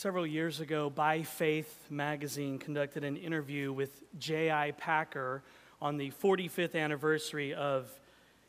Several years ago, By Faith magazine conducted an interview with J.I. Packer on the 45th anniversary of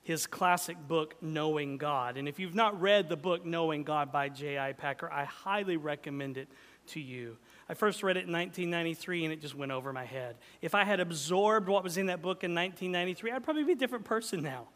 his classic book, Knowing God. And if you've not read the book, Knowing God by J.I. Packer, I highly recommend it to you. I first read it in 1993 and it just went over my head. If I had absorbed what was in that book in 1993, I'd probably be a different person now.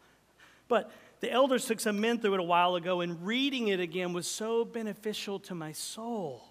But the elders took some men through it a while ago, and reading it again was so beneficial to my soul.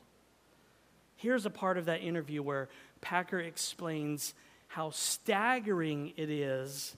Here's a part of that interview where Packer explains how staggering it is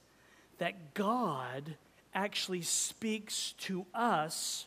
that God actually speaks to us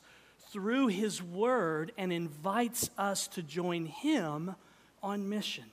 through His Word and invites us to join Him on mission.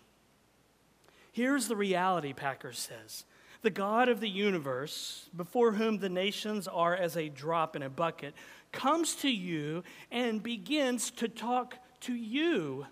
Here's the reality, Packer says the God of the universe, before whom the nations are as a drop in a bucket, comes to you and begins to talk to you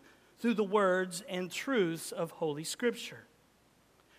through the words and truths of Holy Scripture.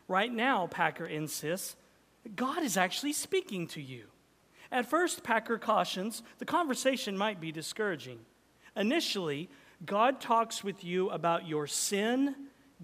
Right now, Packer insists, God is actually speaking to you. At first, Packer cautions the conversation might be discouraging. Initially, God talks with you about your sin,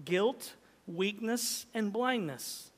guilt, weakness, and blindness.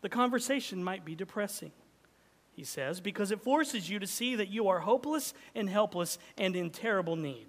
The conversation might be depressing, he says, because it forces you to see that you are hopeless and helpless and in terrible need.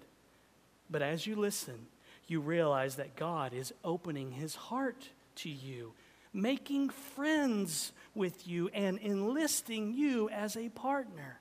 But as you listen, you realize that God is opening his heart to you, making friends with you, and enlisting you as a partner.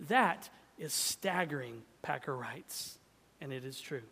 That is staggering, Packer writes, and it is true.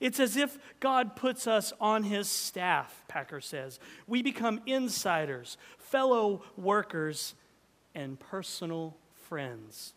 It's as if God puts us on his staff, Packer says. We become insiders, fellow workers, and personal friends.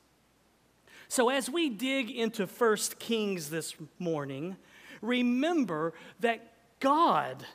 So, as we dig into First Kings this morning, remember that God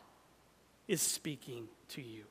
is speaking to you.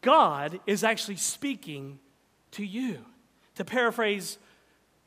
God is actually speaking to you. To paraphrase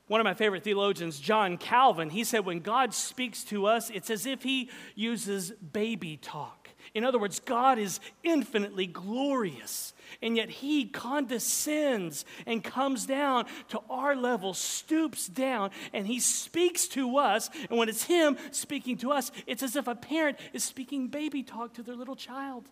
one of my favorite theologians, John Calvin, he said, When God speaks to us, it's as if he uses baby talk. In other words, God is infinitely glorious, and yet he condescends and comes down to our level, stoops down, and he speaks to us. And when it's him speaking to us, it's as if a parent is speaking baby talk to their little child.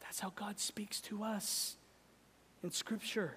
That's how God speaks to us in Scripture.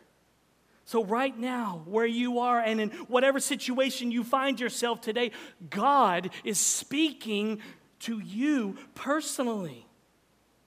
So, right now, where you are and in whatever situation you find yourself today, God is speaking to you personally.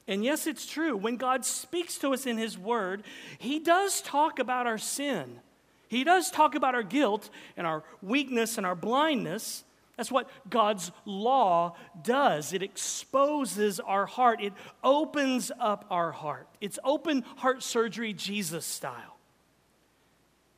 And yes, it's true. When God speaks to us in His Word, He does talk about our sin. He does talk about our guilt and our weakness and our blindness. That's what God's law does. It exposes our heart, it opens up our heart. It's open heart surgery, Jesus style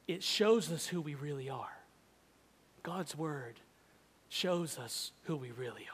it shows us who we really are. God's word shows us who we really are.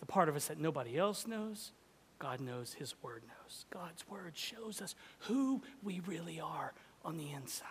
The part of us that nobody else knows, God knows, His word knows. God's word shows us who we really are on the inside.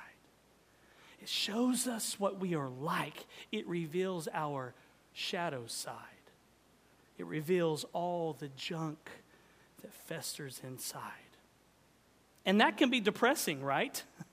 It shows us what we are like, it reveals our shadow side. It reveals all the junk that festers inside. And that can be depressing, right?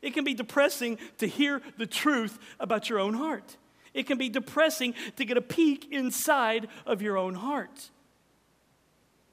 It can be depressing to hear the truth about your own heart. It can be depressing to get a peek inside of your own heart.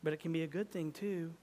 But it can be a good thing too,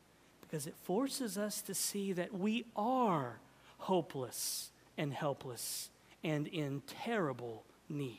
because it forces us to see that we are hopeless and helpless and in terrible need.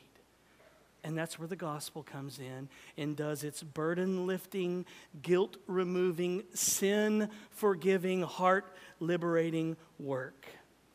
And that's where the gospel comes in and does its burden lifting, guilt removing, sin forgiving, heart liberating work.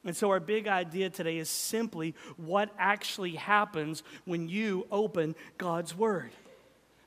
And so, our big idea today is simply what actually happens when you open God's Word.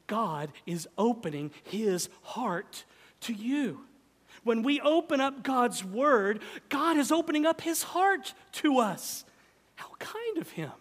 God is opening His heart to you. When we open up God's Word, God is opening up His heart to us. How kind of Him.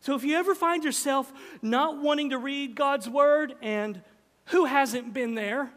So, if you ever find yourself not wanting to read God's Word, and who hasn't been there?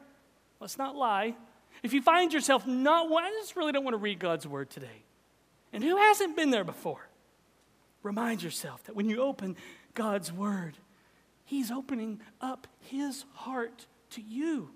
Let's not lie. If you find yourself not, well, I just really don't want to read God's word today. And who hasn't been there before? Remind yourself that when you open God's word, He's opening up His heart to you.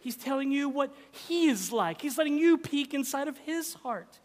He's telling you what He is like. He's letting you peek inside of His heart.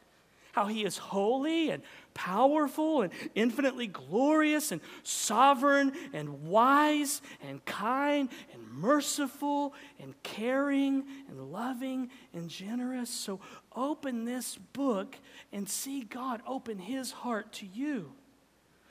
How He is holy and powerful and infinitely glorious and sovereign and wise and kind and merciful and caring and loving and generous. So open this book and see God open his heart to you.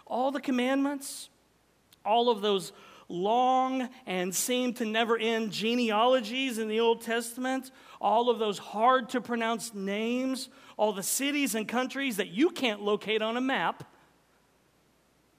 All the commandments, all of those long and seem to never end genealogies in the Old Testament, all of those hard to pronounce names, all the cities and countries that you can't locate on a map,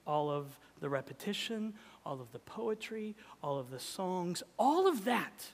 all of the repetition, all of the poetry, all of the songs, all of that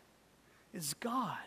is God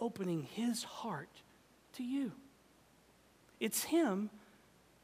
opening his heart to you. It's him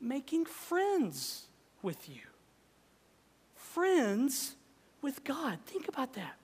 making friends with you. Friends with God. Think about that.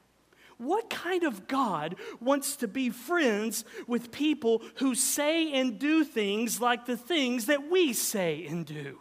What kind of God wants to be friends with people who say and do things like the things that we say and do?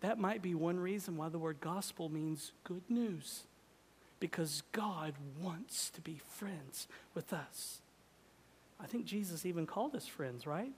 That might be one reason why the word gospel means good news, because God wants to be friends with us. I think Jesus even called us friends, right?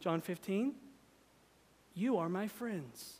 John 15, you are my friends.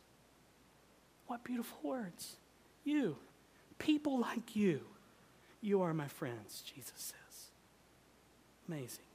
What beautiful words. You people like you, you are my friends, Jesus says. Amazing.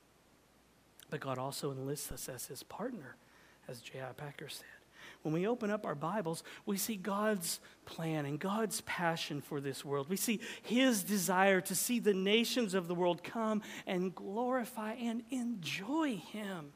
But God also enlists us as his partner, as J.I. Packer said. When we open up our Bibles, we see God's plan and God's passion for this world. We see his desire to see the nations of the world come and glorify and enjoy him.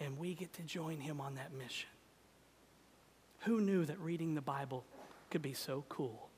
And we get to join him on that mission. Who knew that reading the Bible could be so cool?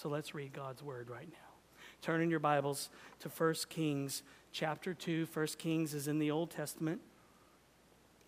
So let's read God's word right now. Turn in your Bibles to 1 Kings chapter 2. 1 Kings is in the Old Testament.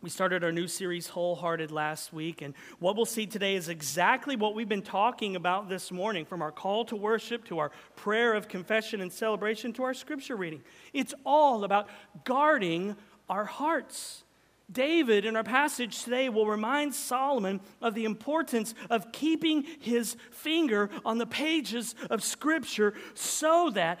We started our new series, Wholehearted, last week, and what we'll see today is exactly what we've been talking about this morning from our call to worship to our prayer of confession and celebration to our scripture reading. It's all about guarding our hearts. David, in our passage today, will remind Solomon of the importance of keeping his finger on the pages of Scripture so that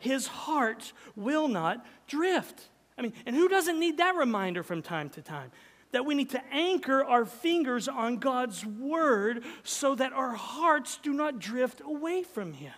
his heart will not drift. I mean, and who doesn't need that reminder from time to time? That we need to anchor our fingers on God's Word so that our hearts do not drift away from Him.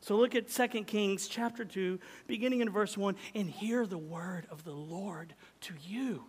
So look at 2 Kings chapter 2, beginning in verse 1, and hear the word of the Lord to you.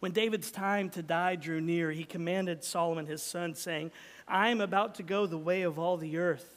When David's time to die drew near, he commanded Solomon his son, saying, I am about to go the way of all the earth.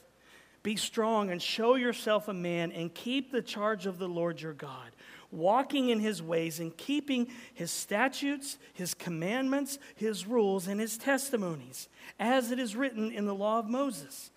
Be strong and show yourself a man and keep the charge of the Lord your God, walking in his ways and keeping his statutes, his commandments, his rules, and his testimonies, as it is written in the law of Moses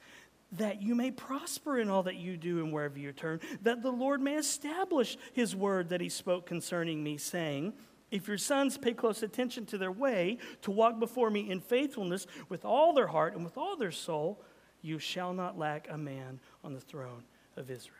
that you may prosper in all that you do and wherever you turn, that the Lord may establish his word that he spoke concerning me, saying, if your sons pay close attention to their way to walk before me in faithfulness with all their heart and with all their soul, you shall not lack a man on the throne of Israel.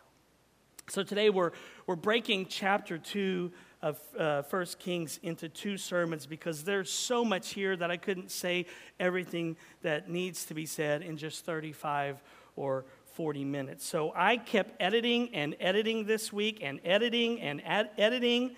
So today we're, we're breaking chapter 2 of uh, 1 Kings into two sermons because there's so much here that I couldn't say everything that needs to be said in just 35 or 40 minutes. So I kept editing and editing this week and editing and ad- editing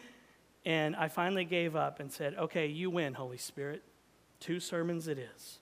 and I finally gave up and said, Okay, you win, Holy Spirit. Two sermons it is.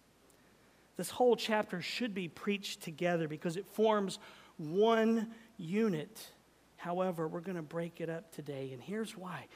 This whole chapter should be preached together because it forms one unit. However, we're going to break it up today, and here's why.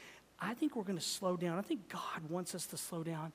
I think we're going to slow down. I think God wants us to slow down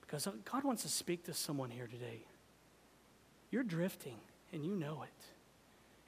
because God wants to speak to someone here today. You're drifting, and you know it.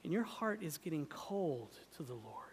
And your heart is getting cold to the Lord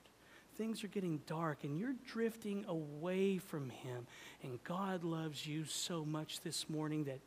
things are getting dark and you're drifting away from Him, and God loves you so much this morning that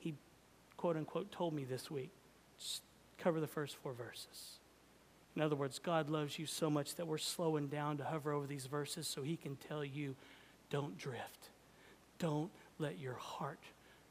He, quote unquote, told me this week, just cover the first four verses. In other words, God loves you so much that we're slowing down to hover over these verses so He can tell you, don't drift. Don't let your heart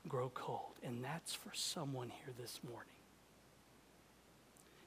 grow cold. And that's for someone here this morning.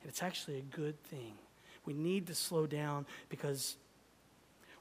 And it's actually a good thing we need to slow down because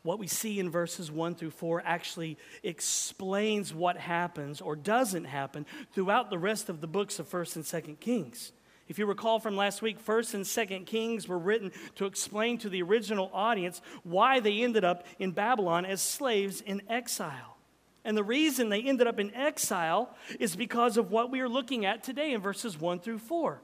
what we see in verses 1 through 4 actually explains what happens or doesn't happen throughout the rest of the books of 1st and 2nd Kings. If you recall from last week, 1st and 2nd Kings were written to explain to the original audience why they ended up in Babylon as slaves in exile. And the reason they ended up in exile is because of what we are looking at today in verses 1 through 4.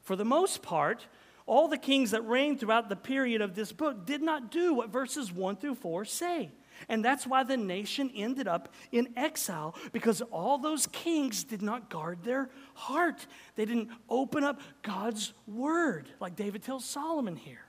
For the most part, all the kings that reigned throughout the period of this book did not do what verses 1 through 4 say. And that's why the nation ended up in exile, because all those kings did not guard their heart. They didn't open up God's word, like David tells Solomon here.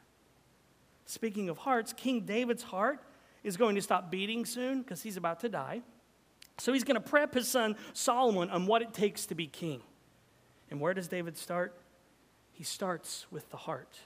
Speaking of hearts, King David's heart is going to stop beating soon because he's about to die. So he's going to prep his son Solomon on what it takes to be king. And where does David start? He starts with the heart.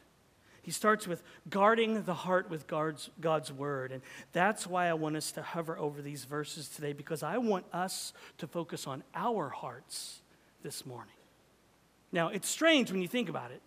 He starts with guarding the heart with God's, God's word. And that's why I want us to hover over these verses today, because I want us to focus on our hearts this morning. Now, it's strange when you think about it.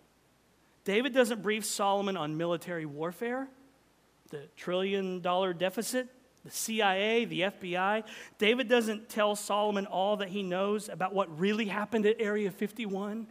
David doesn't brief Solomon on military warfare, the trillion dollar deficit, the CIA, the FBI. David doesn't tell Solomon all that he knows about what really happened at Area 51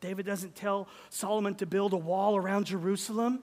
David doesn't tell Solomon to build a wall around Jerusalem.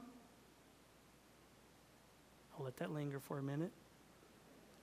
I'll let that linger for a minute,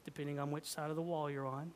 depending on which side of the wall you're on.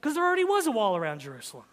Because there already was a wall around Jerusalem.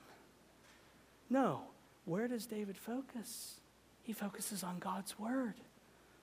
No. Where does David focus? He focuses on God's word,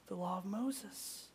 the law of Moses.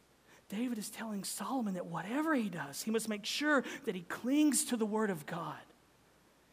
David is telling Solomon that whatever he does, he must make sure that he clings to the word of God.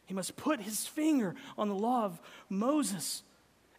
He must put his finger on the law of Moses,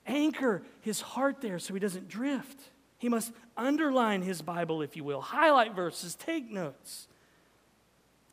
anchor his heart there so he doesn't drift. He must underline his Bible, if you will, highlight verses, take notes.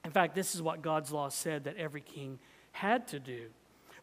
In fact, this is what God's law said that every king had to do.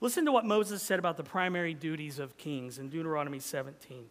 Listen to what Moses said about the primary duties of kings in Deuteronomy 17.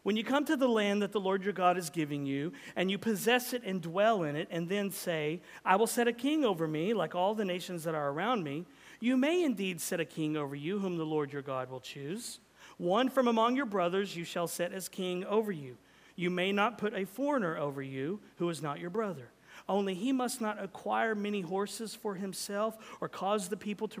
When you come to the land that the Lord your God is giving you, and you possess it and dwell in it, and then say, I will set a king over me, like all the nations that are around me, you may indeed set a king over you, whom the Lord your God will choose. One from among your brothers you shall set as king over you. You may not put a foreigner over you who is not your brother. Only he must not acquire many horses for himself or cause the people to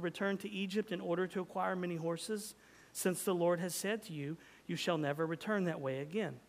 return to Egypt in order to acquire many horses, since the Lord has said to you, You shall never return that way again.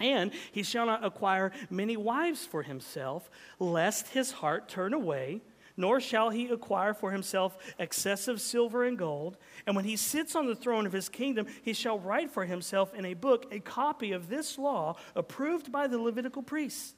And he shall not acquire many wives for himself, lest his heart turn away nor shall he acquire for himself excessive silver and gold. And when he sits on the throne of his kingdom, he shall write for himself in a book a copy of this law approved by the Levitical priests.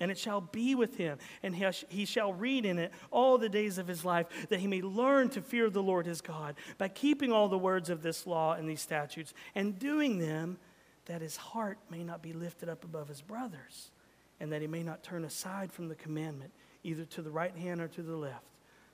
And it shall be with him, and he shall read in it all the days of his life, that he may learn to fear the Lord his God by keeping all the words of this law and these statutes, and doing them, that his heart may not be lifted up above his brothers, and that he may not turn aside from the commandment either to the right hand or to the left,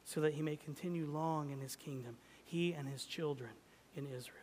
so that he may continue long in his kingdom, he and his children in Israel.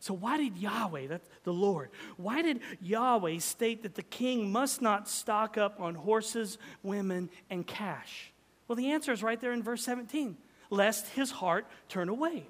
So, why did Yahweh, that's the Lord, why did Yahweh state that the king must not stock up on horses, women, and cash? Well, the answer is right there in verse 17 lest his heart turn away.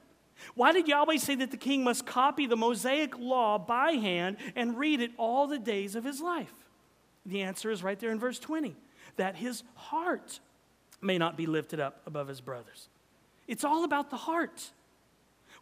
Why did Yahweh say that the king must copy the Mosaic law by hand and read it all the days of his life? The answer is right there in verse 20 that his heart may not be lifted up above his brothers. It's all about the heart.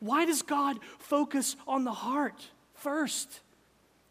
Why does God focus on the heart first?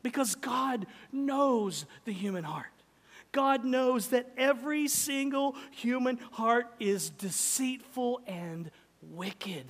Because God knows the human heart. God knows that every single human heart is deceitful and wicked.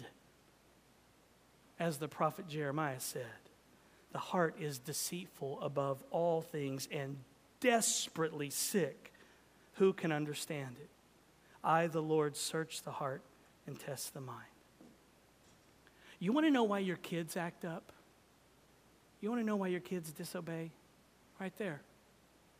As the prophet Jeremiah said, the heart is deceitful above all things and desperately sick. Who can understand it? I, the Lord, search the heart and test the mind. You want to know why your kids act up? You want to know why your kids disobey? Right there.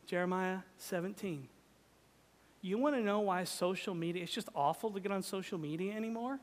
Jeremiah 17. You want to know why social media, it's just awful to get on social media anymore?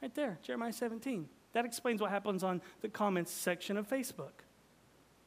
Right there, Jeremiah 17. That explains what happens on the comments section of Facebook.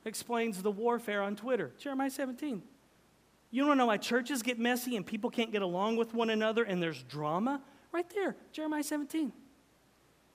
Explains the warfare on Twitter. Jeremiah 17. You don't know why churches get messy and people can't get along with one another and there's drama? Right there, Jeremiah 17. Do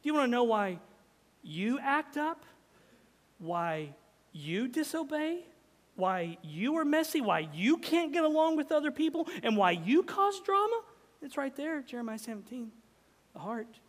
you want to know why you act up? Why you disobey? Why you are messy? Why you can't get along with other people? And why you cause drama? It's right there, Jeremiah 17. The heart.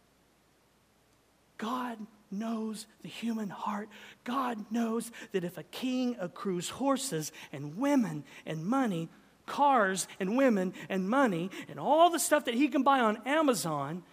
God knows the human heart. God knows that if a king accrues horses and women and money, cars and women and money and all the stuff that he can buy on Amazon,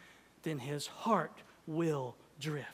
then his heart will drift.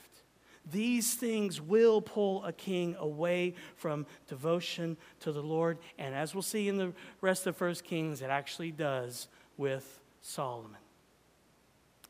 These things will pull a king away from devotion to the Lord. And as we'll see in the rest of First Kings, it actually does with Solomon.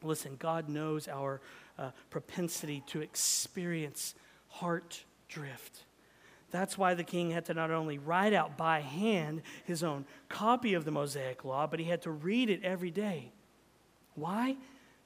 Listen, God knows our uh, propensity to experience heart drift. That's why the king had to not only write out by hand his own copy of the Mosaic Law, but he had to read it every day. Why?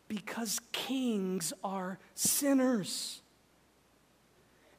Because kings are sinners.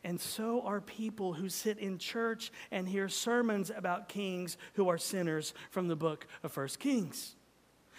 And so are people who sit in church and hear sermons about kings who are sinners from the book of First Kings.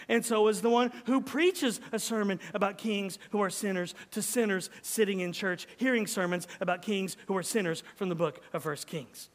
And so is the one who preaches a sermon about kings who are sinners to sinners sitting in church, hearing sermons about kings who are sinners from the book of First Kings.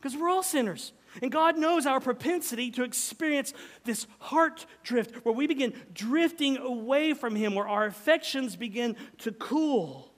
Because we're all sinners. And God knows our propensity to experience this heart drift where we begin drifting away from Him, where our affections begin to cool.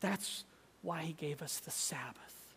That's why He gave us the Sabbath,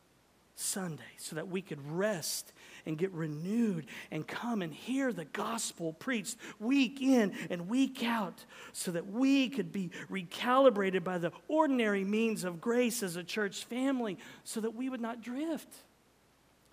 Sunday, so that we could rest and get renewed and come and hear the gospel preached week in and week out so that we could be recalibrated by the ordinary means of grace as a church family so that we would not drift.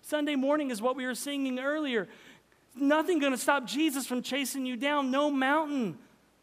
Sunday morning is what we were singing earlier. Nothing going to stop Jesus from chasing you down. No mountain.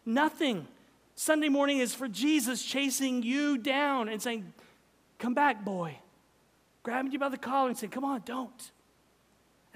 Nothing. Sunday morning is for Jesus chasing you down and saying, Come back, boy. Grabbing you by the collar and saying, Come on, don't.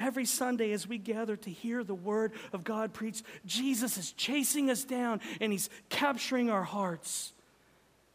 Every Sunday, as we gather to hear the word of God preached, Jesus is chasing us down and he's capturing our hearts.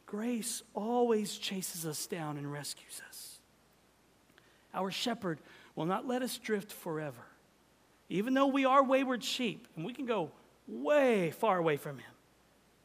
Grace always chases us down and rescues us. Our shepherd will not let us drift forever. Even though we are wayward sheep and we can go way far away from him,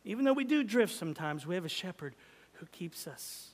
even though we do drift sometimes, we have a shepherd who keeps us.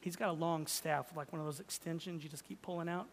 He's got a long staff, like one of those extensions you just keep pulling out.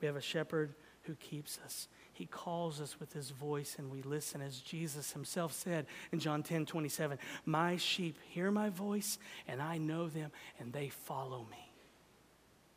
We have a shepherd who keeps us. He calls us with his voice and we listen, as Jesus himself said in John 10 27. My sheep hear my voice and I know them and they follow me.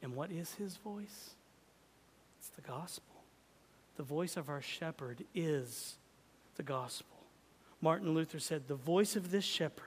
And what is his voice? It's the gospel. The voice of our shepherd is the gospel. Martin Luther said, The voice of this shepherd,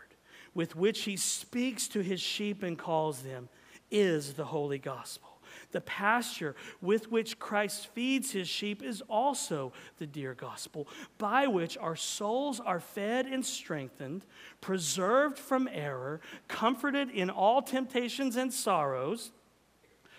with which he speaks to his sheep and calls them, is the holy gospel. The pasture with which Christ feeds his sheep is also the dear gospel, by which our souls are fed and strengthened, preserved from error, comforted in all temptations and sorrows,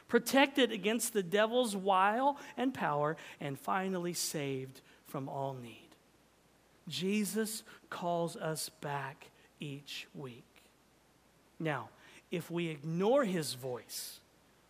protected against the devil's wile and power, and finally saved from all need. Jesus calls us back each week. Now, if we ignore his voice,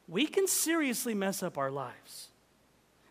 we can seriously mess up our lives.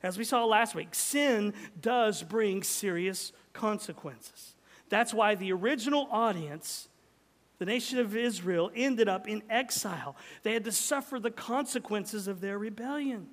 As we saw last week, sin does bring serious consequences. That's why the original audience, the nation of Israel, ended up in exile. They had to suffer the consequences of their rebellion.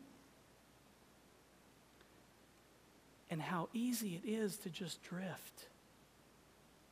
And how easy it is to just drift.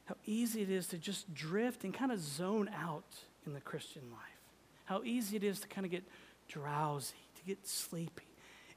How easy it is to just drift and kind of zone out in the Christian life. How easy it is to kind of get drowsy, to get sleepy.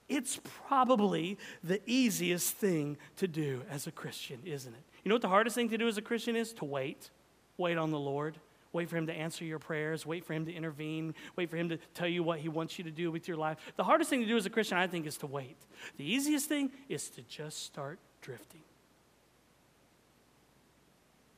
It's probably the easiest thing to do as a Christian, isn't it? You know what the hardest thing to do as a Christian is? To wait. Wait on the Lord. Wait for Him to answer your prayers. Wait for Him to intervene. Wait for Him to tell you what He wants you to do with your life. The hardest thing to do as a Christian, I think, is to wait. The easiest thing is to just start drifting.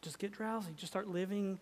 Just get drowsy. Just start living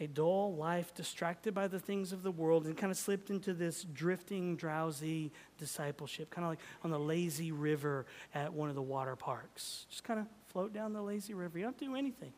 a dull life distracted by the things of the world and kind of slipped into this drifting, drowsy discipleship, kind of like on the lazy river at one of the water parks. Just kind of float down the lazy river. You don't do anything.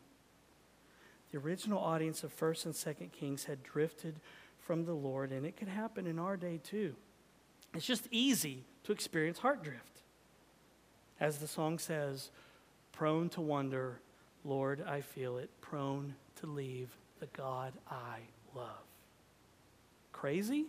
The original audience of 1st and 2nd Kings had drifted from the Lord, and it could happen in our day too. It's just easy to experience heart drift. As the song says, prone to wonder, Lord, I feel it, prone to leave the God I love. Crazy?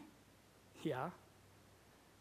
Yeah.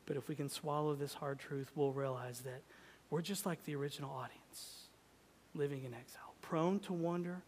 But if we can swallow this hard truth, we'll realize that we're just like the original audience, living in exile, prone to wonder.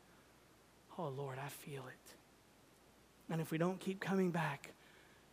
Oh, Lord, I feel it. And if we don't keep coming back,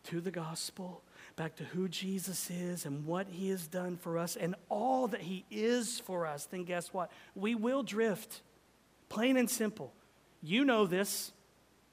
to the gospel, back to who Jesus is and what he has done for us and all that he is for us, then guess what? We will drift. Plain and simple. You know this,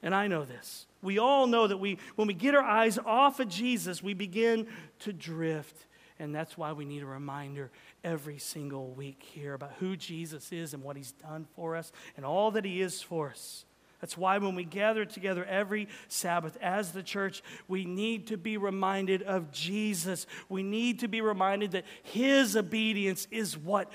and I know this. We all know that we, when we get our eyes off of Jesus, we begin to drift. And that's why we need a reminder every single week here about who Jesus is and what he's done for us and all that he is for us. That's why when we gather together every Sabbath as the church, we need to be reminded of Jesus. We need to be reminded that his obedience is what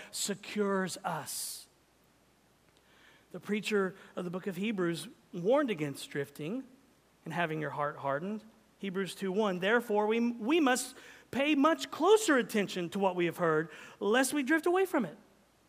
secures us. The preacher of the book of Hebrews warned against drifting and having your heart hardened. Hebrews 2 1. Therefore, we, we must pay much closer attention to what we have heard, lest we drift away from it.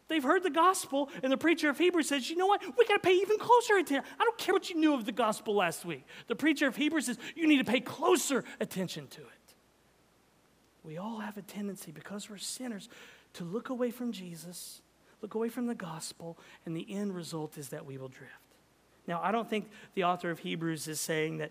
They've heard the gospel, and the preacher of Hebrews says, You know what? We got to pay even closer attention. I don't care what you knew of the gospel last week. The preacher of Hebrews says, You need to pay closer attention to it. We all have a tendency, because we're sinners, to look away from Jesus, look away from the gospel, and the end result is that we will drift. Now, I don't think the author of Hebrews is saying that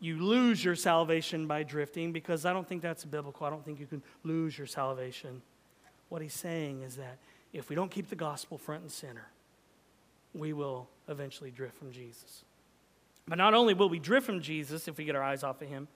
you lose your salvation by drifting because I don't think that's biblical. I don't think you can lose your salvation. What he's saying is that if we don't keep the gospel front and center, we will eventually drift from Jesus. But not only will we drift from Jesus if we get our eyes off of him,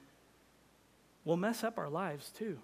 we'll mess up our lives too.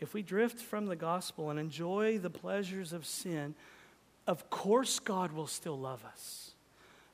If we drift from the gospel and enjoy the pleasures of sin, of course God will still love us.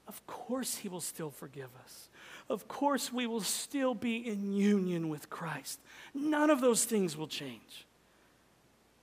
Of course he will still forgive us of course we will still be in union with Christ. None of those things will change.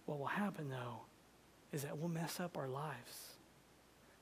What will happen, though, is that we'll mess up our lives.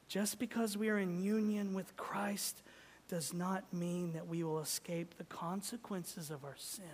Just because we are in union with Christ does not mean that we will escape the consequences of our sin.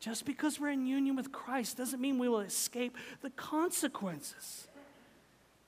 Just because we're in union with Christ doesn't mean we will escape the consequences.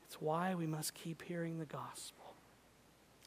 It's why we must keep hearing the gospel.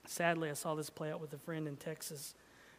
Sadly, I saw this play out with a friend in Texas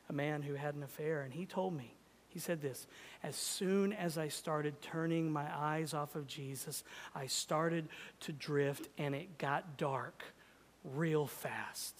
a man who had an affair, and he told me, he said this As soon as I started turning my eyes off of Jesus, I started to drift, and it got dark real fast.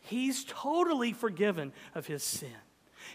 He's totally forgiven of his sin.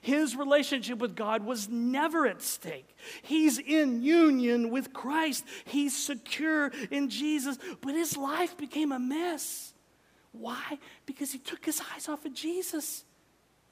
His relationship with God was never at stake. He's in union with Christ. He's secure in Jesus, but his life became a mess. Why? Because he took his eyes off of Jesus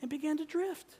and began to drift.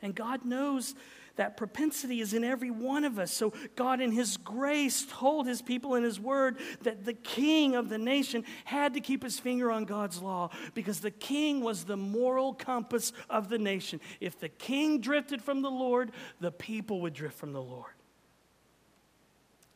And God knows that propensity is in every one of us. So, God, in His grace, told His people in His word that the king of the nation had to keep his finger on God's law because the king was the moral compass of the nation. If the king drifted from the Lord, the people would drift from the Lord.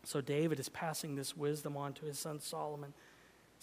So, David is passing this wisdom on to his son Solomon,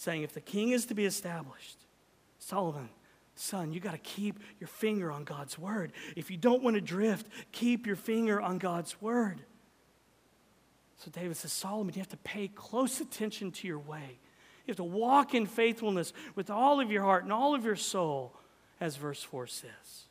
saying, If the king is to be established, Solomon, Son, you got to keep your finger on God's word. If you don't want to drift, keep your finger on God's word. So David says, Solomon, you have to pay close attention to your way. You have to walk in faithfulness with all of your heart and all of your soul, as verse 4 says.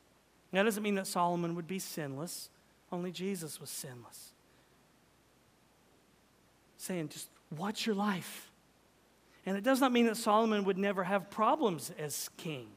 That doesn't mean that Solomon would be sinless, only Jesus was sinless. Saying, just watch your life. And it does not mean that Solomon would never have problems as king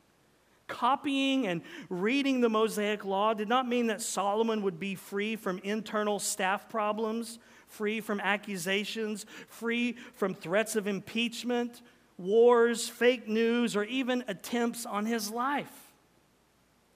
copying and reading the Mosaic Law did not mean that Solomon would be free from internal staff problems, free from accusations, free from threats of impeachment, wars, fake news, or even attempts on his life.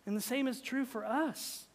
And the same is true for us.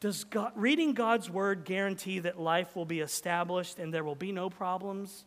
Does God, reading God's word guarantee that life will be established and there will be no problems?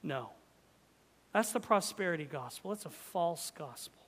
No. That's the prosperity gospel. It's a false gospel.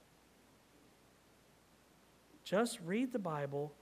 Just read the Bible,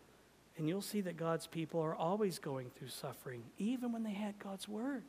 and you'll see that God's people are always going through suffering, even when they had God's Word.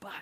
But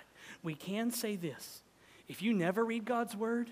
we can say this if you never read God's Word,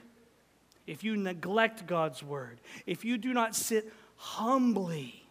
if you neglect God's Word, if you do not sit humbly,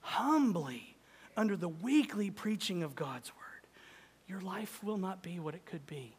humbly under the weekly preaching of God's Word, your life will not be what it could be.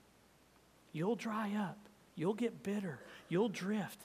You'll dry up, you'll get bitter, you'll drift,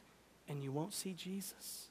and you won't see Jesus.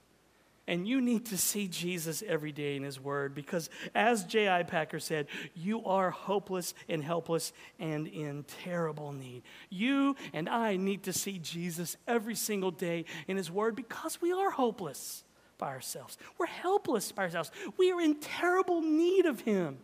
And you need to see Jesus every day in His Word because, as J.I. Packer said, you are hopeless and helpless and in terrible need. You and I need to see Jesus every single day in His Word because we are hopeless. by ourselves. We're helpless by ourselves. We are in terrible need of Him.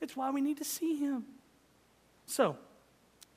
It's why we need to see Him. So,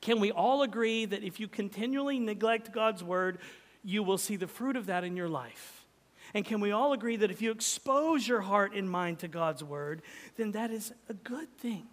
can we all agree that if you continually neglect God's word, you will see the fruit of that in your life? And can we all agree that if you expose your heart and mind to God's word, then that is a good thing?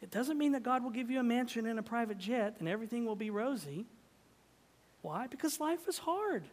It doesn't mean that God will give you a mansion and a private jet and everything will be rosy. Why? Because life is hard.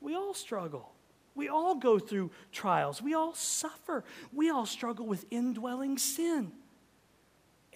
We all struggle. We all go through trials. We all suffer. We all struggle with indwelling sin.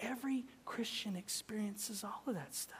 Every Christian experiences all of that stuff.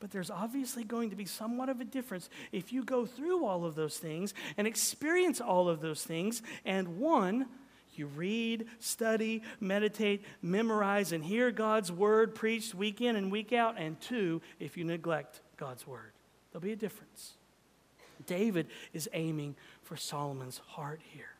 But there's obviously going to be somewhat of a difference if you go through all of those things and experience all of those things, and one, you read, study, meditate, memorize, and hear God's word preached week in and week out, and two, if you neglect God's word. There'll be a difference. David is aiming for Solomon's heart here.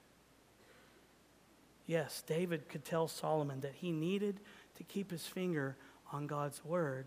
Yes, David could tell Solomon that he needed to keep his finger on God's word,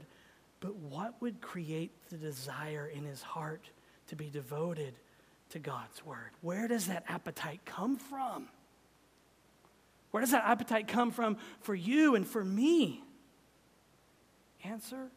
but what would create the desire in his heart to be devoted to God's word? Where does that appetite come from? Where does that appetite come from for you and for me? Answer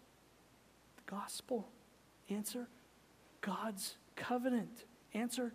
the gospel. Answer God's covenant. Answer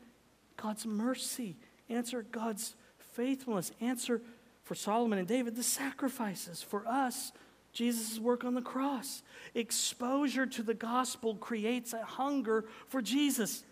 God's mercy. Answer God's faithfulness. Answer for Solomon and David the sacrifices. For us, Jesus' work on the cross. Exposure to the gospel creates a hunger for Jesus.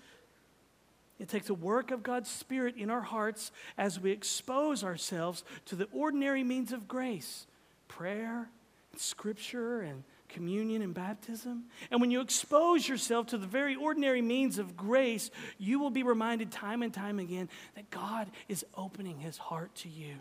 It takes a work of God's Spirit in our hearts as we expose ourselves to the ordinary means of grace prayer, and scripture, and communion and baptism. And when you expose yourself to the very ordinary means of grace, you will be reminded time and time again that God is opening his heart to you.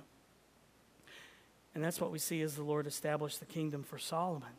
And that's what we see as the Lord established the kingdom for Solomon.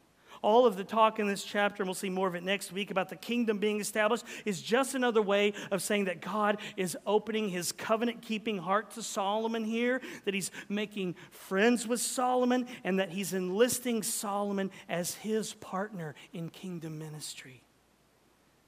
All of the talk in this chapter, and we'll see more of it next week about the kingdom being established, is just another way of saying that God is opening his covenant keeping heart to Solomon here, that he's making friends with Solomon, and that he's enlisting Solomon as his partner in kingdom ministry.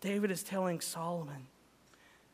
David is telling Solomon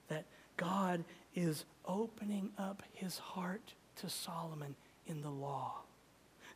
that God is opening up his heart to Solomon in the law.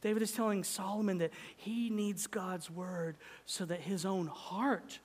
David is telling Solomon that he needs God's word so that his own heart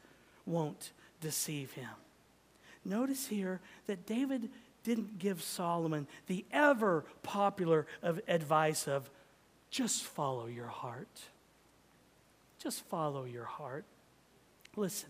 won't deceive him. Notice here that David didn't give Solomon the ever popular of advice of just follow your heart. Just follow your heart. Listen,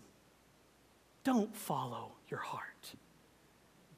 don't follow your heart.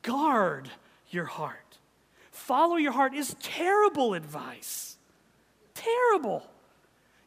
Guard your heart. Follow your heart is terrible advice terrible.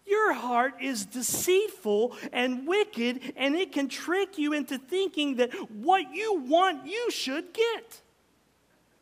Your heart is deceitful and wicked, and it can trick you into thinking that what you want, you should get.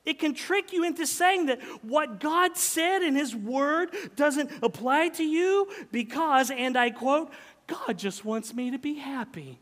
It can trick you into saying that what God said in His Word doesn't apply to you because, and I quote, God just wants me to be happy.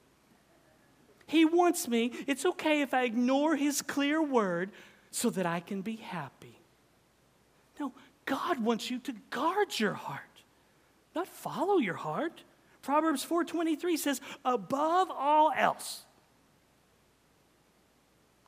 He wants me, it's okay if I ignore His clear Word so that I can be happy. God wants you to guard your heart, not follow your heart. Proverbs 4:23 says, "Above all else,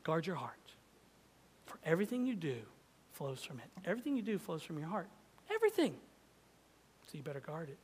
guard your heart. For everything you do flows from it. Everything you do flows from your heart. Everything. So you better guard it."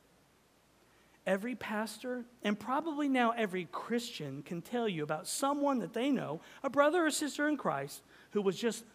Every pastor, and probably now every Christian, can tell you about someone that they know, a brother or sister in Christ, who was just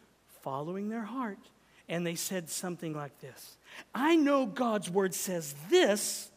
following their heart and they said something like this I know God's word says this,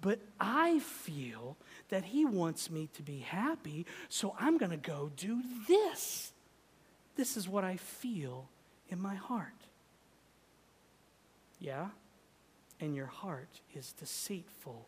but I feel that He wants me to be happy, so I'm going to go do this. This is what I feel in my heart. Yeah? And your heart is deceitful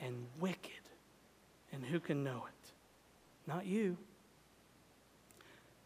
and wicked. And who can know it? Not you.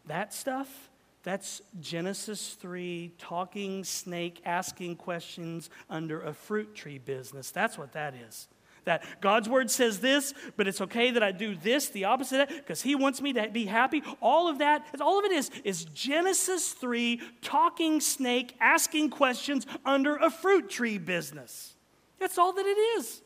That stuff that's Genesis 3, talking snake, asking questions under a fruit tree business. That's what that is. That God's word says this, but it's okay that I do this, the opposite of that, because He wants me to be happy. All of that, all of it is, is Genesis 3, talking snake, asking questions under a fruit tree business. That's all that it is.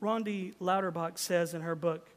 Rondi Lauterbach says in her book,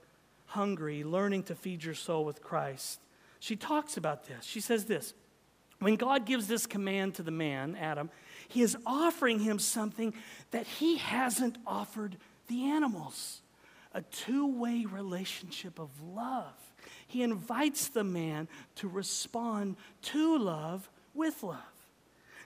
Hungry Learning to Feed Your Soul with Christ she talks about this. She says this When God gives this command to the man, Adam, he is offering him something that he hasn't offered the animals a two way relationship of love. He invites the man to respond to love with love.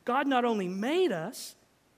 God not only made us,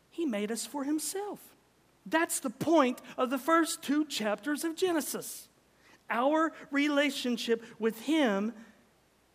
he made us for himself. That's the point of the first two chapters of Genesis. Our relationship with him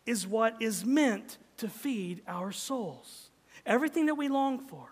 is what is meant to feed our souls. Everything that we long for,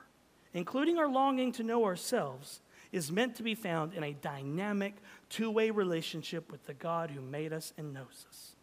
including our longing to know ourselves, is meant to be found in a dynamic, two way relationship with the God who made us and knows us.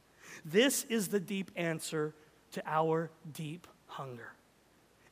This is the deep answer to our deep hunger.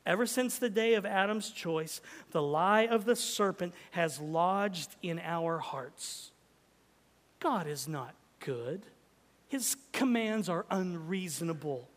Ever since the day of Adam's choice, the lie of the serpent has lodged in our hearts. God is not good. His commands are unreasonable.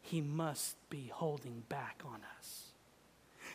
He must be holding back on us.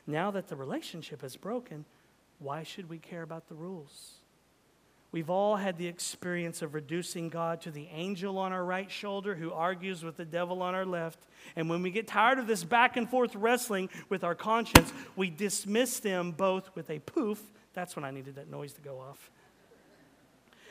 Now that the relationship is broken, why should we care about the rules? We've all had the experience of reducing God to the angel on our right shoulder who argues with the devil on our left. And when we get tired of this back and forth wrestling with our conscience, we dismiss them both with a poof. That's when I needed that noise to go off.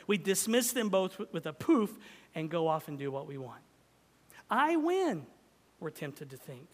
We dismiss them both with a poof and go off and do what we want. I win, we're tempted to think.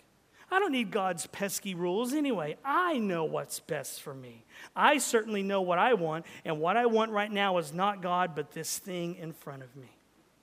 I don't need God's pesky rules anyway. I know what's best for me. I certainly know what I want, and what I want right now is not God, but this thing in front of me.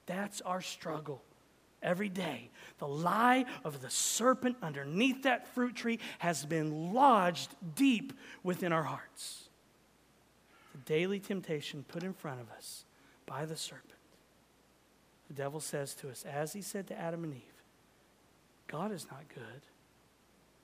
That's our struggle every day. The lie of the serpent underneath that fruit tree has been lodged deep within our hearts. The daily temptation put in front of us by the serpent. The devil says to us, as he said to Adam and Eve, God is not good.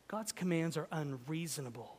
God's commands are unreasonable.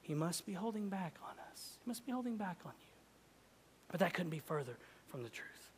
He must be holding back on us. He must be holding back on you. But that couldn't be further from the truth.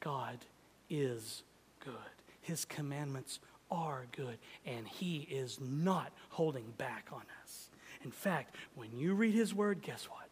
God is good. His commandments are good, and He is not holding back on us. In fact, when you read His word, guess what?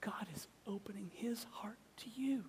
God is opening His heart to you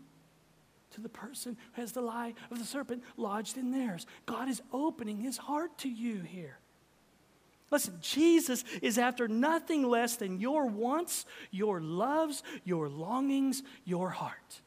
to the person who has the lie of the serpent lodged in theirs. God is opening his heart to you here. Listen, Jesus is after nothing less than your wants, your loves, your longings, your heart.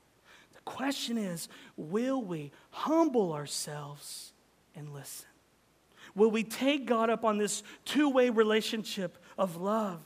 The question is will we humble ourselves and listen? Will we take God up on this two way relationship of love?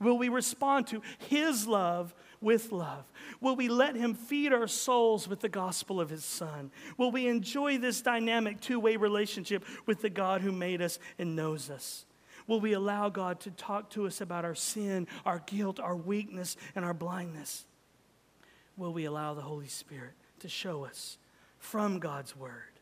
Will we respond to His love with love? Will we let Him feed our souls with the gospel of His Son? Will we enjoy this dynamic two way relationship with the God who made us and knows us? Will we allow God to talk to us about our sin, our guilt, our weakness, and our blindness? Will we allow the Holy Spirit to show us from God's Word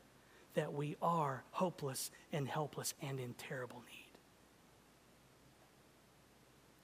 that we are hopeless and helpless and in terrible need?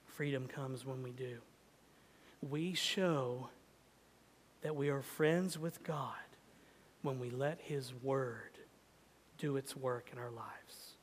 Freedom comes when we do we show that we are friends with God when we let His Word do its work in our lives.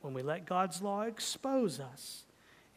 When we let God's law expose us,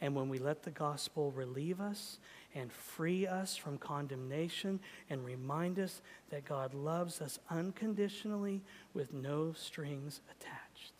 and when we let the gospel relieve us and free us from condemnation and remind us that God loves us unconditionally with no strings attached.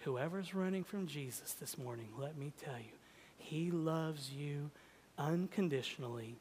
Whoever's running from Jesus this morning, let me tell you, He loves you unconditionally,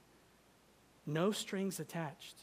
no strings attached.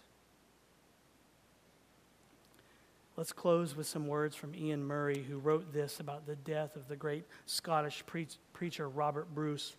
Let's close with some words from Iain Murray, who wrote this about the death of the great Scottish pre- preacher Robert Bruce.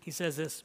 He says this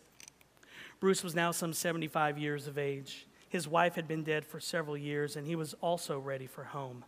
Bruce was now some 75 years of age. His wife had been dead for several years, and he was also ready for home.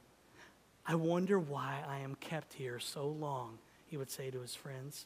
I wonder why I am kept here so long, he would say to his friends.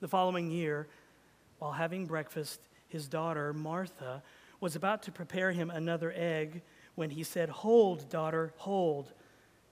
The following year, while having breakfast, his daughter, Martha, was about to prepare him another egg when he said, Hold, daughter, hold,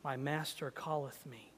my master calleth me.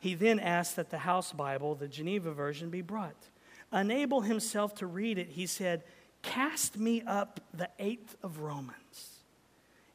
He then asked that the house Bible, the Geneva version, be brought. Unable himself to read it, he said, Cast me up the eighth of Romans.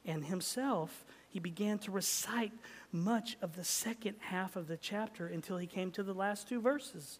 And himself, he began to recite much of the second half of the chapter until he came to the last two verses.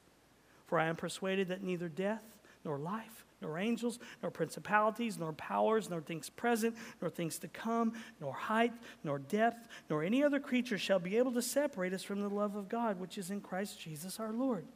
For I am persuaded that neither death, nor life, nor angels, nor principalities, nor powers, nor things present, nor things to come, nor height, nor depth, nor any other creature shall be able to separate us from the love of God, which is in Christ Jesus our Lord.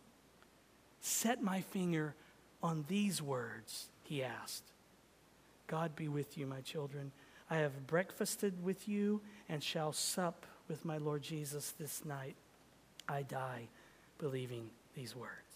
Set my finger on these words, he asked. God be with you, my children. I have breakfasted with you and shall sup with my Lord Jesus this night. I die believing these words.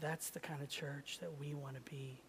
That's the kind of church that we want to be,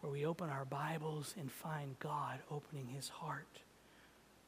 where we open our Bibles and find God opening his heart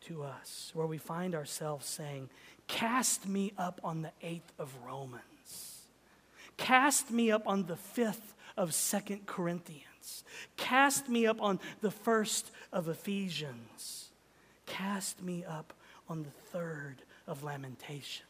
to us, where we find ourselves saying, Cast me up on the eighth of Romans, cast me up on the fifth of Second Corinthians, cast me up on the first of Ephesians, cast me up on the third of Lamentations.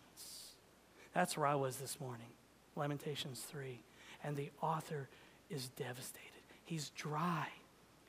That's where I was this morning, Lamentations 3 and the author is devastated. He's dry,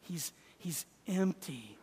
he's, he's empty.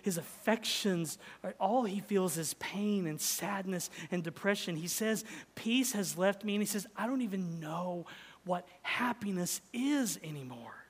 His affections, are, all he feels is pain and sadness and depression. He says, Peace has left me. And he says, I don't even know what happiness is anymore.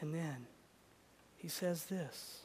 And then he says this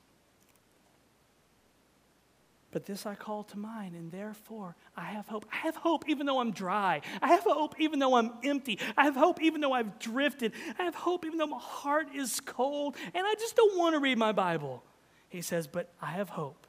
but this I call to mind, and therefore I have hope. I have hope even though I'm dry. I have hope even though I'm empty. I have hope even though I've drifted. I have hope even though my heart is cold and I just don't want to read my Bible. He says, But I have hope.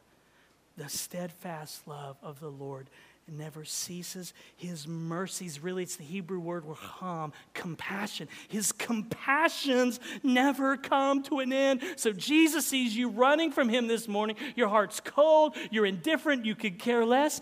The steadfast love of the Lord it never ceases. His mercies, really, it's the Hebrew word raham, compassion. His compassions never come to an end. So Jesus sees you running from Him this morning. Your heart's cold, you're indifferent, you could care less.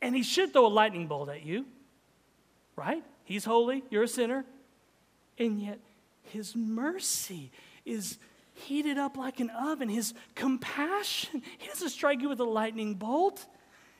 And He should throw a lightning bolt at you, right? He's holy, you're a sinner. And yet, His mercy is heated up like an oven. His compassion, He doesn't strike you with a lightning bolt.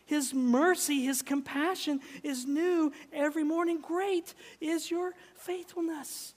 His mercy, His compassion is new every morning. Great is your faithfulness.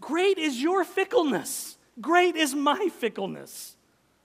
Great is your fickleness. Great is my fickleness.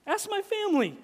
Ask my family.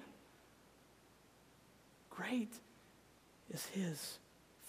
Great is His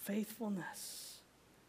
faithfulness.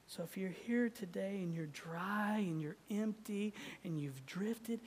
So if you're here today and you're dry and you're empty and you've drifted,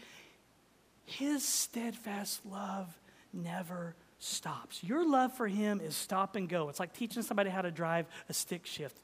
His steadfast love never stops. Your love for him is stop and go. It's like teaching somebody how to drive a stick shift.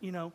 You know,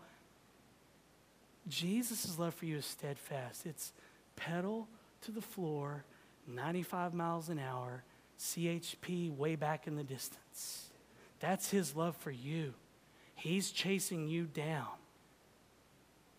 Jesus' love for you is steadfast. It's pedal to the floor, 95 miles an hour, CHP way back in the distance. That's his love for you. He's chasing you down.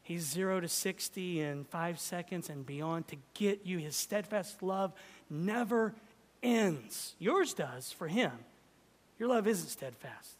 He's zero to 60 in five seconds and beyond to get you. His steadfast love never ends. Yours does for him. Your love isn't steadfast.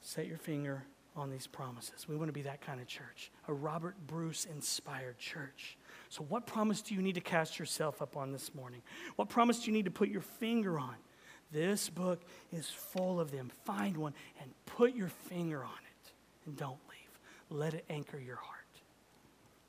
Set your finger on these promises. We want to be that kind of church, a Robert Bruce inspired church. So, what promise do you need to cast yourself up on this morning? What promise do you need to put your finger on? This book is full of them. Find one and put your finger on it and don't leave. Let it anchor your heart.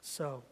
So,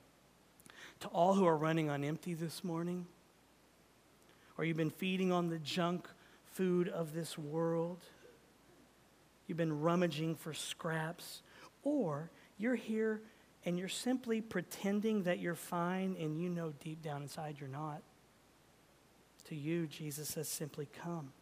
to all who are running on empty this morning? Or you've been feeding on the junk food of this world? You've been rummaging for scraps? Or you're here and you're simply pretending that you're fine and you know deep down inside you're not? To you, Jesus says simply, Come.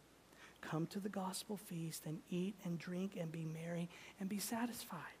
Come to the gospel feast and eat and drink and be merry and be satisfied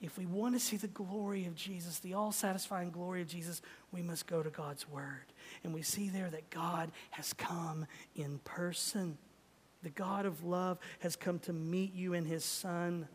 if we want to see the glory of Jesus, the all satisfying glory of Jesus, we must go to God's Word. And we see there that God has come in person. The God of love has come to meet you in His Son.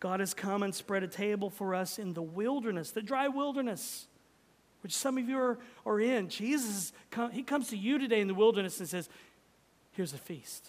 God has come and spread a table for us in the wilderness, the dry wilderness, which some of you are, are in. Jesus, come, He comes to you today in the wilderness and says, Here's a feast.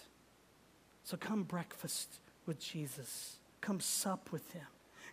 So come breakfast with Jesus, come sup with Him.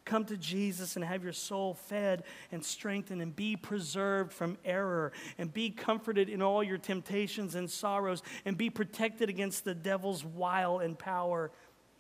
Come to Jesus and have your soul fed and strengthened and be preserved from error and be comforted in all your temptations and sorrows and be protected against the devil's wile and power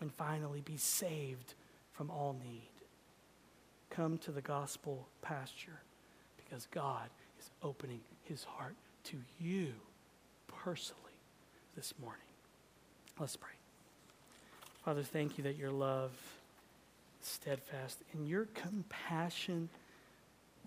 and finally be saved from all need. Come to the gospel pasture because God is opening his heart to you personally this morning. Let's pray. Father, thank you that your love steadfast and your compassion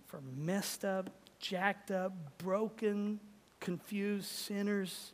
for messed up, jacked up, broken, confused sinners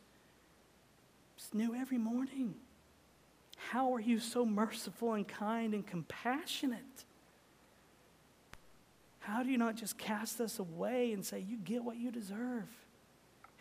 It's new every morning. How are you so merciful and kind and compassionate? How do you not just cast us away and say, You get what you deserve?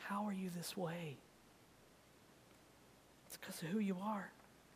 How are you this way? It's because of who you are,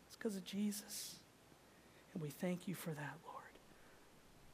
it's because of Jesus. And we thank you for that, Lord.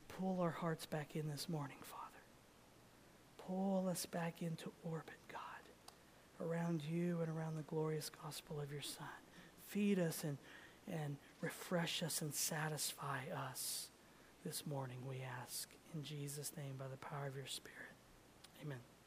Pull our hearts back in this morning, Father. Pull us back into orbit, God, around you and around the glorious gospel of your Son. Feed us and, and refresh us and satisfy us this morning, we ask. In Jesus' name, by the power of your Spirit. Amen.